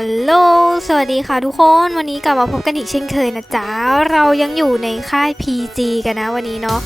ฮัลโหล สวัสดีค่ะทุกคน วันนี้กลับมาพบกันอีกเช่นเคยนะจ๊ะ เรายังอยู่ในค่าย PG กันนะวันนี้เนาะ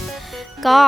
ก็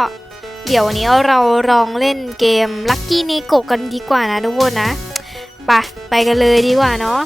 เดี๋ยววันนี้เราลองเล่นเกม Lucky n e g o กันดีกว่านะทุกคนนะ ไปไปกันเลยดีกว่าเนาะ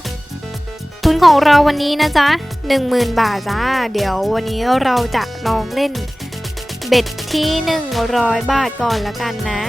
ทุนของเราวันนี้นะจ๊ะ 10,000 บาทจ้า เดี๋ยววันนี้เราจะลองเล่นเบ็ดที่ 100 บาทก่อนละกันนะ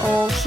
โอเค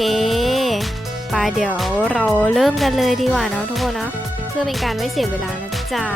ไปเดี๋ยวเราเริ่มกันเลยดีกว่าเนาะทุกคนเนาะเพื่อเป็นการไม่เสียเวลานะจ๊ะ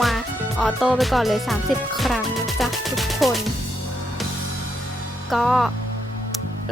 มาออโต้ไปก่อนเลย 30 ครั้งนะจ๊ะทุกคน ก็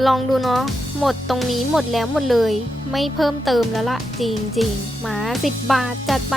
ลองดูเนาะหมดตรงนี้หมดแล้วหมดเลย ไม่เพิ่มเติมแล้วละจริงจริงๆมา 10 บาทจัดไป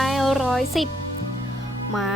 110มา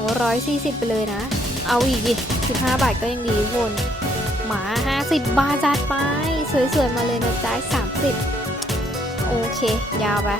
240 ไปเลยนะ เอาอีกดิ15 บาทก็ยังดีทุกคน หมา 50 บาทจัดไป สวยๆ มาเลยนะจ๊ะ30 โอเค ยาวไป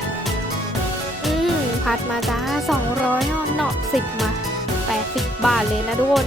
อืม พัดมาจ้า 200นอนเนาะ10 มา 80 บาทเลยนะทุกคน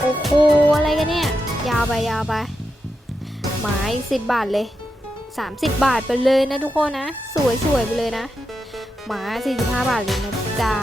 โอ้โห อะไรกันเนี่ย ยาวไปยาวไป หมาย10 บาทเลย 30 บาทไปเลยนะทุกคนนะ สวยๆ ไปเลยนะ หมา 45 บาทเลยนะจ๊ะ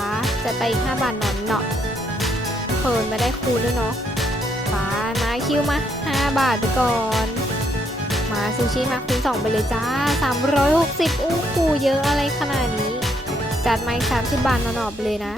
จะไปอีก5บาทนอนเนาะเพิ่นมาได้คูณด้วยเนาะ ปามาคิวมา 5 บาทไปก่อน มาซูชิมาคูณ2ไปเลยจ้า 360 อู้หูเยอะอะไรขนาดนี้ จัดไมาอีก30 บาทนอนๆไปเลยนะ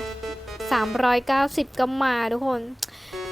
390 ก็มาทุกคน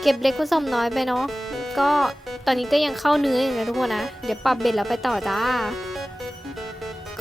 เก็บเล็กผสมน้อยไปเนาะก็ตอนนี้ก็ยังเข้าเนื้ออยู่นะทุกคนนะ เดี๋ยวปรับเบ็ดแล้วไปต่อจ้า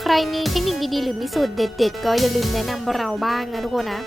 ใครมีเทคนิคดีๆ หรือมีสูตรเด็ด ๆ ก็อย่าลืมแนะนำเราบ้างนะทุกคนนะ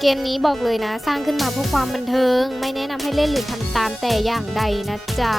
เกมนี้บอกเลยนะ สร้างขึ้นมาเพื่อความบันเทิง ไม่แนะนำให้เล่นหรือทำตามแต่อย่างใดนะจ๊ะ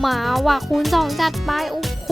หมาว่ะคูณสองจัดไปโอ้โห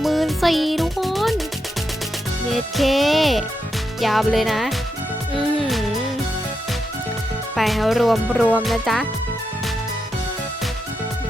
หมื่นสี่ทุกคนเยเค ยาวไปเลยนะ อือหือไปรวมรวมนะจ๊ะ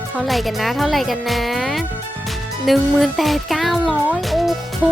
เท่าไหร่กันนะ เท่าไหร่กันนะหนึ่งหมื่นแปดเก้าร้อยโอ้โห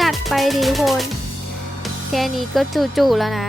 จัดไปดิทุกคน แค่นี้ก็จู่ๆแล้วนะ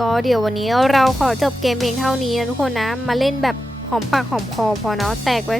ก็เดี๋ยววันนี้เราขอจบเกมเพียงเท่านี้นะทุกคนนะ มาเล่นแบบหอมปากหอมคอพอเนาะแตกไว้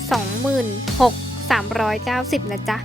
26,390 นะจ๊ะ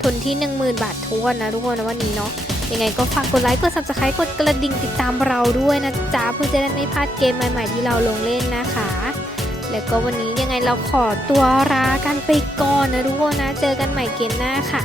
ทุนที่ 10,000 บาททวนนะทุกคนนะวันนี้เนาะยังไงก็ฝากกดไลค์กด subscribe กดกระดิ่งติดตามเราด้วยนะจ๊ะเพื่อจะได้ไม่พลาดเกมใหม่ๆที่เราลงเล่นนะคะ แล้วก็วันนี้ยังไงเราขอตัวลากันไปก่อนนะทุกคนนะ เจอกันใหม่เกมหน้าค่ะ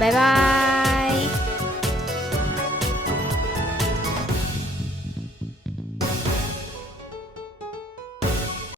บ๊ายบาย